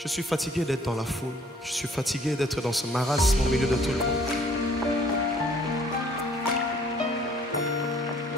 Je suis fatigué d'être dans la foule. Je suis fatigué d'être dans ce marasme au milieu de tout le monde.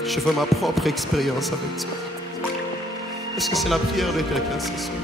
Je veux ma propre expérience avec toi. Est-ce que c'est la prière de quelqu'un ce soir?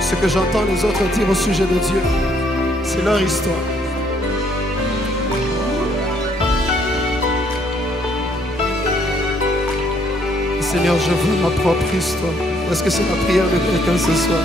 Ce que j'entends les autres dire au sujet de Dieu, c'est leur histoire. Seigneur, je veux ma propre histoire. Est-ce que c'est la prière de quelqu'un ce soir?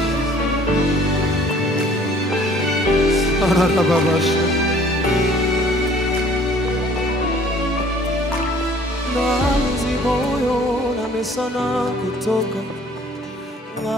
Na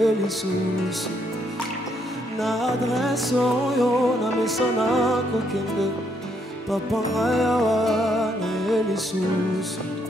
ye lisusu na adrese oyo namesana kokende papa ngayawa na ye lisusu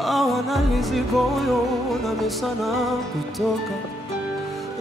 awa nalizi boyo namesana kutoka.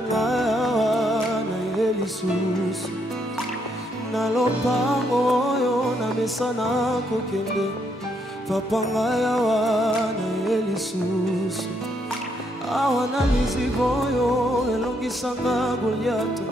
Ngai awa naye lisusu. Na lopango oyo namesana kokende. Papa ngai awa naye lisusu. Awa nalizi boyo elongisanga goliata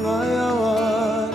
ngai awa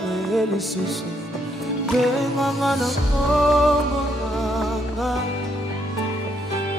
naye lisusu. Penganga na ngongo na ngai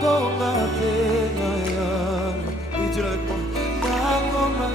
kongo nanga konga mpe na ya Oui, dis-le avec moi. nangoma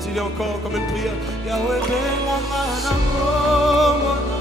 Dis-le encore comme une prière. yawe benganga na kongo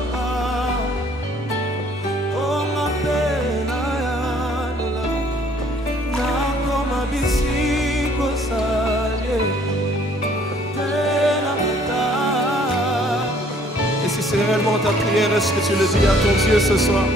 c'est réellement ta prière, est-ce que tu le dis à ton Dieu ce soir?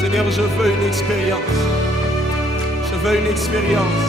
Seigneur, je veux une expérience. Je veux une expérience.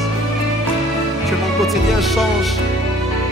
Que mon quotidien change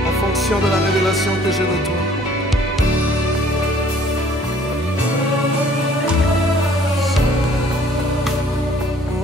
en fonction de la révélation que j'ai de toi.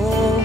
Oh,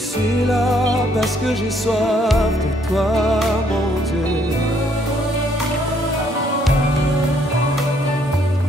suis là parce que j'ai soif de toi, mon Dieu.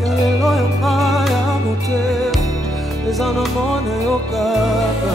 Ya lelo yo ngai ya motema eza na mona yo kaka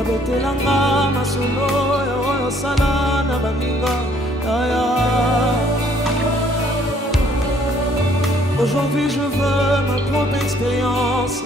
abetelanga masolo oyo oyo osala na baninga aya Aujourd'hui je veux ma propre expérience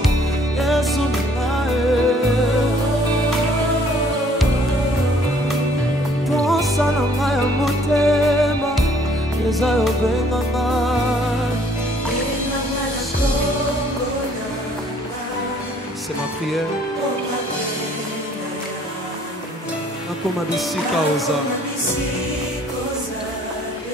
C'est ma prière.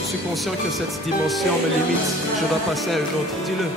Je suis conscient que cette dimension me limite. Je dois passer à une autre. Dis-le.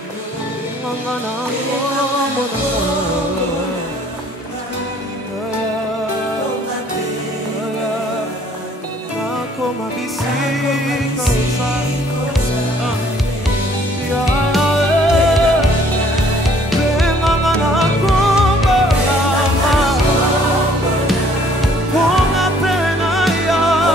Nakoma bisika oza Ya,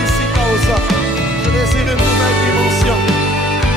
Bisika Osa. Je une nouvelle dimension.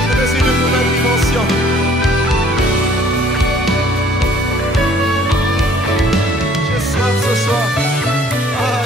Je une nouvelle dimension. Ce soir. Ah,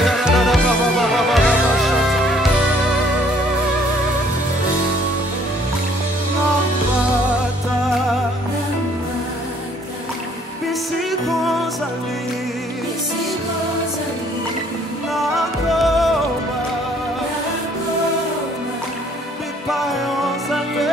encerramos ali. Encerramos ali. Na cova, Na coma. Mi pai onza que.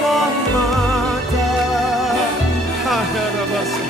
Normata. Ai, era você.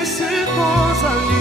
Encerramos ali.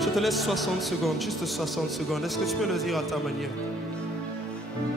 Je te laisse 60 secondes, juste 60 secondes. Est-ce que tu peux le dire à ta manière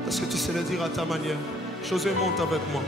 Est-ce que tu sais le dire à ta manière? Josué, monte avec moi.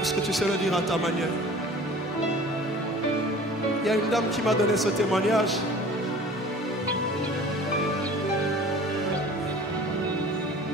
Est-ce que tu sais le dire à ta manière? Il y a une dame qui m'a donné ce témoignage.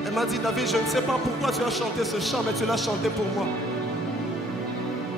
Elle m'a dit, David, je ne sais pas pourquoi tu as chanté ce chant, mais tu l'as chanté pour moi.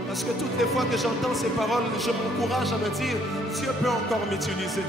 Parce que toutes les fois que j'entends ces paroles, je m'encourage à me dire, Dieu peut encore m'utiliser.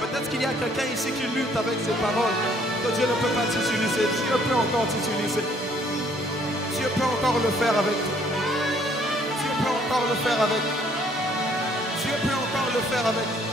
Peut-être qu'il y a quelqu'un ici qui lutte avec ces paroles, Dieu ne peut pas t'utiliser. Dieu peut encore t'utiliser. Dieu peut encore le faire avec toi. Dieu peut encore le faire avec toi. Dieu peut encore le faire avec toi.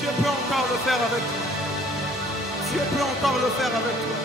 Dieu peut encore le faire avec toi. Dieu peut encore le faire avec toi.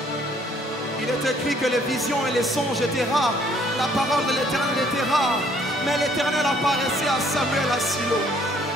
Il est écrit que les visions et les songes étaient rares. La parole de l'Éternel était rare. Mais l'Éternel apparaissait à Samuel à Silo.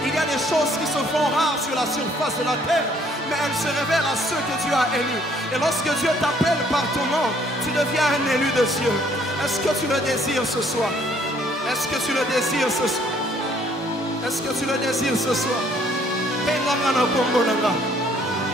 Il y a des choses qui se font rares sur la surface de la terre, mais elles se révèlent à ceux que Dieu a élus. Et lorsque Dieu t'appelle par ton nom, tu deviens un élu de Dieu. Est-ce que tu le désires ce soir? Est-ce que tu le désires ce soir? Est-ce que tu le désires ce soir?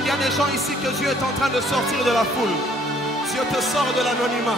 Il y a des gens ici que Dieu est en train de sortir de la foule. Dieu te sort de l'anonymat.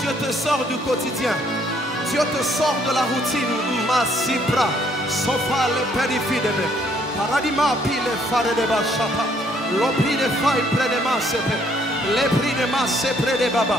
Dieu te sort du quotidien. Dieu te sort de la routine. Paradima pile fare de bachapa. L'opri de faille près de masepe. Les prix de masse près de baba.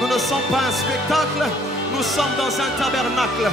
Nous ne sommes pas un spectacle, nous sommes dans un tabernacle.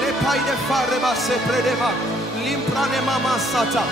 Les pailles de fare basse près de baba. L'imprane mama sata.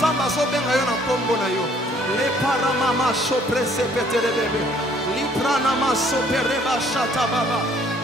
Samba so benga yo na kombo na yo. Les paramama sopre se pete de bébé. Liprana maso pereba shata baba.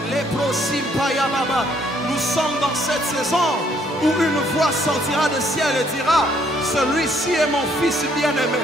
Les prosimpaya baba. Nous sommes dans cette saison où une voix sortira du ciel et dira Celui-ci est mon fils bien-aimé.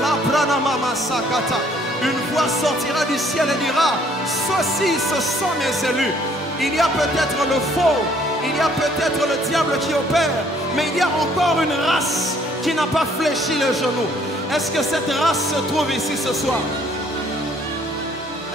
La prana mama sakata. Une voix sortira du ciel et dira Ceux-ci, ce sont mes élus. Il y a peut-être le faux, il y a peut-être le diable qui opère, mais il y a encore une race qui n'a pas fléchi les genoux. Est-ce que cette race se trouve ici ce soir?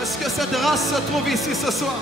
Est-ce que cette race se trouve ici ce soir?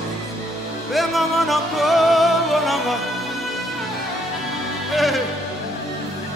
Hey.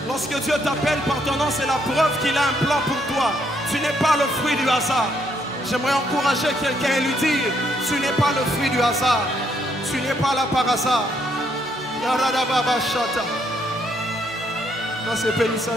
Lorsque Dieu t'appelle par ton nom, c'est la preuve qu'il a un plan pour toi. Tu n'es pas le fruit du hasard. J'aimerais encourager quelqu'un et lui dire, tu n'es pas le fruit du hasard. Tu n'es pas là par hasard. Yo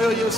yo yo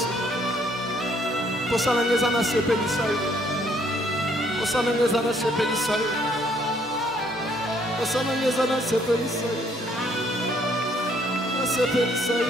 nasepelisa yo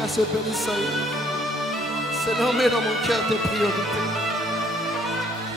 nasepelisa yo Seigneur, mets dans mon cœur tes priorités.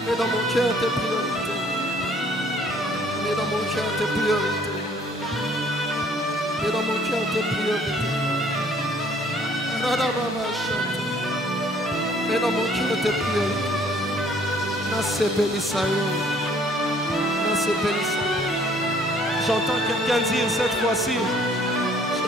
Mets dans mon cœur tes priorités. Mets dans mon cœur tes priorités. Mets dans mon cœur tes priorités. Radababa chante. Mets dans mon cœur tes priorités. Nase Belisayo. Nase Belisayo. J'entends quelqu'un dire cette fois-ci,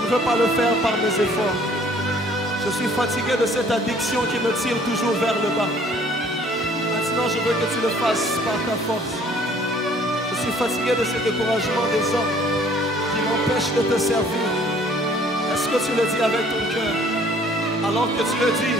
ne veux pas le faire par mes efforts. Je suis fatigué de cette addiction qui me tire toujours vers le bas. Maintenant, je veux que tu le fasses par ta force. Je suis fatigué de ce découragement des hommes qui m'empêchent de te servir. Est-ce que tu le dis avec ton cœur? Alors que tu le dis,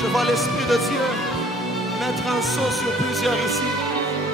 je vois l'Esprit de Dieu mettre un saut sur plusieurs ici,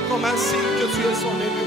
comme un signe que tu es son élu.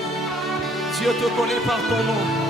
Dieu te connaît par ton nom.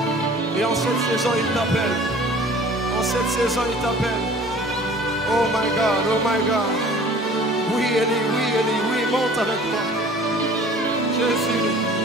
Et en cette saison, il t'appelle. En cette saison, il t'appelle. Oh my God, oh my God. Oui, Eli, oui, Eli, oui, monte avec moi. Jésus.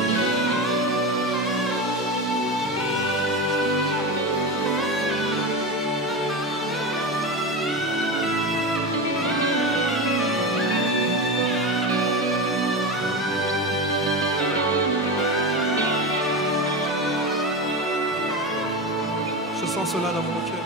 Cela dans mon cœur.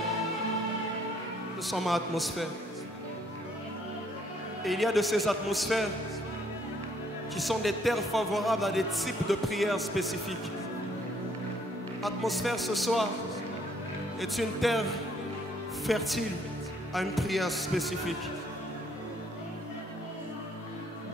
Je sens ma atmosphère. Et il y a de ces atmosphères qui sont des terres favorables à des types de prières spécifiques. L'atmosphère ce soir est une terre fertile à une prière spécifique.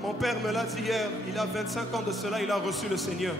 Mon père me l'a dit hier, il a 25 ans de cela, il a reçu le Seigneur.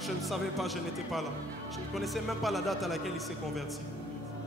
Je ne savais pas, je n'étais pas là. Je ne connaissais même pas la date à laquelle il s'est converti.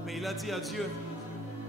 Mais il a dit à Dieu,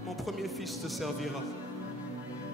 mon premier fils te servira.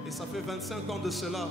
Et ça fait 25 ans de cela,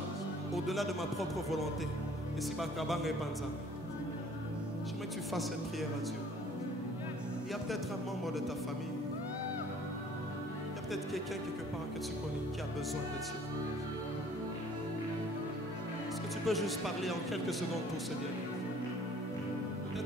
au-delà de ma propre volonté. Et si. J'aimerais que tu fasses cette prière à Dieu. Il y a peut-être un membre de ta famille. Il y a peut-être quelqu'un quelque part que tu connais qui a besoin de Dieu. Est-ce que tu peux juste parler en quelques secondes pour ce dernier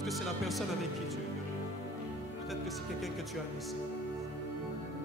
Peut-être que c'est la personne avec qui tu es. Peut-être que c'est quelqu'un que tu as laissé.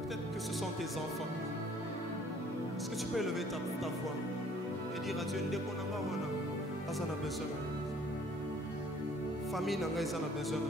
Peut-être que ce sont tes enfants. Est-ce que tu peux élever ta, ta voix et dire à Dieu, Ndeko nanga wana, aza na besoin. Famille nanga eza na besoin.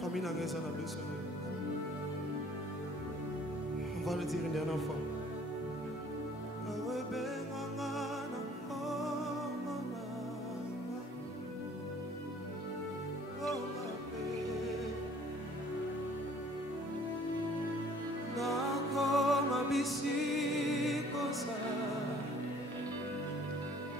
Famille nanga eza na besoin. On va le dire une dernière fois.